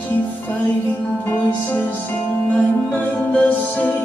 keep fighting voices in my mind that say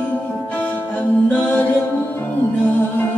I'm not enough.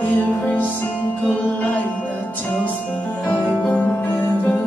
Every single lie that tells me I will never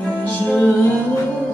measure up.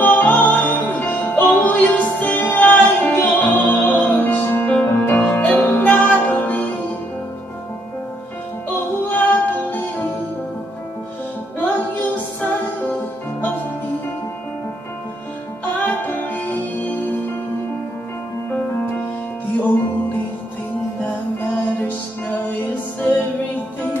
everything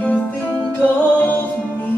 you think of me.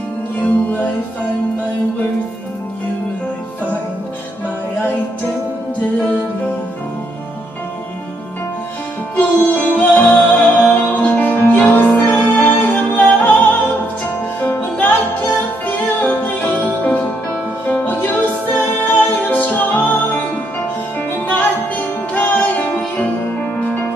In you I find my worth, in you I find my identity.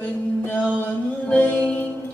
and now I'm laying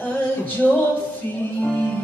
at your feet.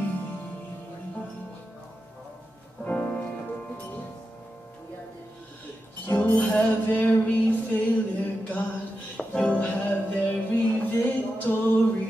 You have every failure, God. You have every victory.